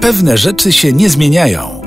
Pewne rzeczy się nie zmieniają.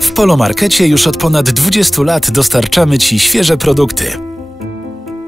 W Polomarkecie już od ponad 20 lat dostarczamy Ci świeże produkty.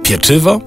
Pieczywo,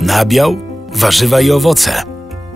nabiał, warzywa i owoce,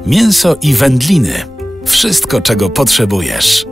mięso i wędliny. Wszystko, czego potrzebujesz.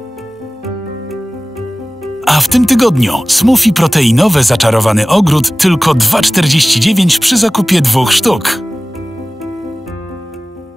A w tym tygodniu smoothie proteinowe Zaczarowany Ogród tylko 2,49 przy zakupie dwóch sztuk.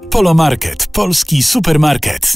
Polomarket, polski supermarket.